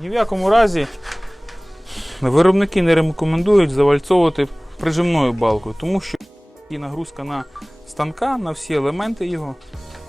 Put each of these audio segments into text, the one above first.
Ні в якому разі виробники не рекомендують завальцовувати прижимною балкою, тому що і нагрузка на станка, на всі елементи його.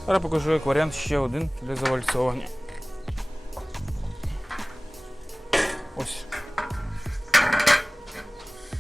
Зараз покажу як варіант ще один для завальцовування. Ось.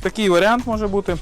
Такий варіант може бути.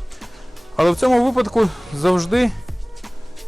Але в цьому випадку завжди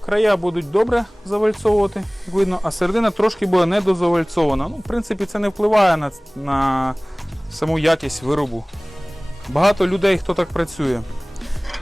края будуть добре завальцовувати, як видно, а середина трошки буде недозавальцована. Ну, в принципі, це не впливає на, на саму якість виробу. Багато людей, хто так працює.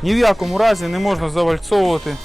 Ні в якому разі не можна завальцовувати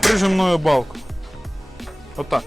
прижимною балкою. Отак.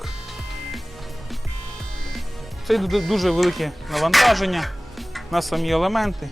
Це йде дуже велике навантаження на самі елементи.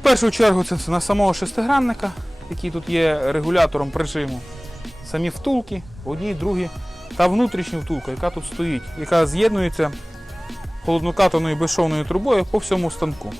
В першу чергу це на самого шестигранника, який тут є регулятором прижиму. Самі втулки, одні, другі, та внутрішня втулка, яка тут стоїть, яка з'єднується холоднокатаною безшовною трубою по всьому станку.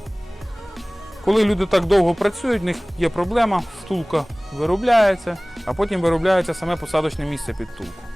Коли люди так довго працюють, в них є проблема, втулка виробляється, а потім виробляється саме посадочне місце під втулку.